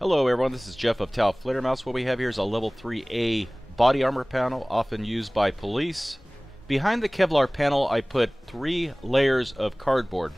Hello everyone, this is Jeff of Taofledermaus. What we have here is a level 3A body armor panel, often used by police. Behind the Kevlar panel I put three layers of cardboard.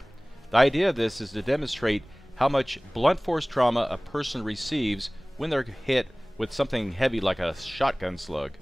The idea of this is to demonstrate how much blunt force trauma a person receives when they're hit with something heavy like a shotgun slug.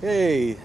Hey,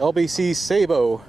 LBC Sabot.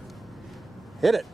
Hit it.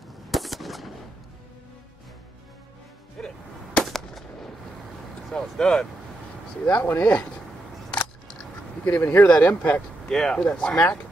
That's how it's done. See that one hit. You could even hear that impact. Yeah. Hear that smack?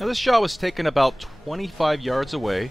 Now this shot was taken about 25 yards away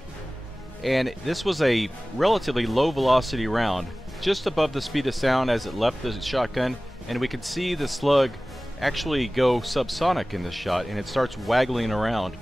and this was a relatively low velocity round just above the speed of sound as it left the shotgun and we could see the slug actually go subsonic in this shot and it starts waggling around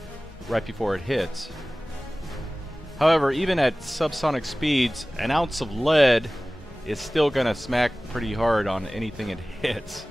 right before it hits. However, even at subsonic speeds, an ounce of lead is still going to smack pretty hard on anything it hits.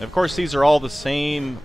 Of course, these are all the same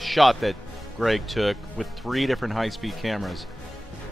shot that Greg took with three different high-speed cameras.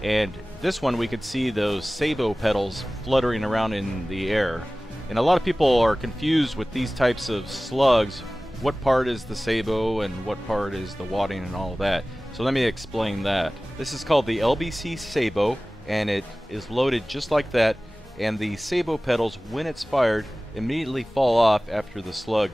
And this one we could see those Sabot petals fluttering around in the air. And a lot of people are confused with these types of slugs. What part is the Sabot and what part is the wadding and all that. So let me explain that. This is called the LBC Sabot and it is loaded just like that and the Sabot petals when it's fired immediately fall off after the slug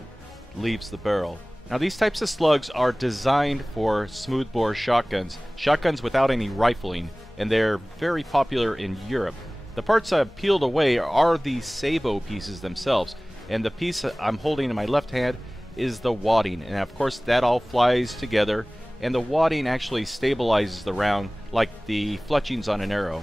leaves the barrel. Now these types of slugs are designed for smoothbore shotguns, shotguns without any rifling, and they're very popular in Europe. The parts I've peeled away are the Sabot pieces themselves, and the piece I'm holding in my left hand is the wadding, and of course that all flies together, and the wadding actually stabilizes the round like the fletchings on an arrow.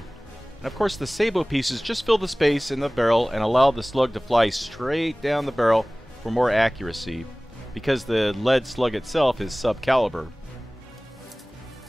And of course the Sabot pieces just fill the space in the barrel and allow the slug to fly straight down the barrel for more accuracy, because the lead slug itself is subcaliber.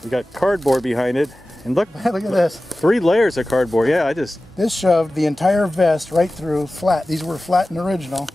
We got cardboard behind it. And look, look at this. Three layers of cardboard. Yeah, I just... This shoved the entire vest right through flat. These were flat and original.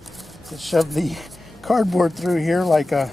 It shoved the cardboard through here like a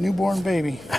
newborn baby.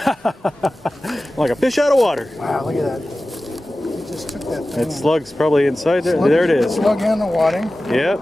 like a fish out of water. Wow, look at that. It just took that. That slug's probably inside there. Slug, there it is. Slug and the wadding. Yep.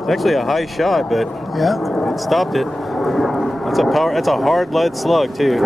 It's actually a high shot, but yeah, it stopped it. That's a power. That's a hard lead slug too.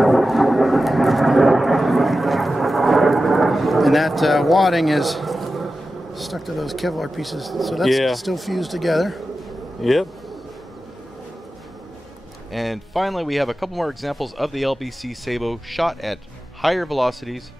And that uh, wadding is stuck to those Kevlar pieces, so that's yeah. still fused together. Yep. And finally, we have a couple more examples of the LBC Sabot shot at higher velocities.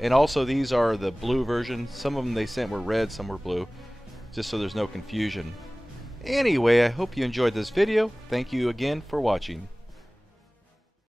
And also, these are the blue version. Some of them they sent were red, some were blue, just so there's no confusion. Anyway, I hope you enjoyed this video. Thank you again for watching.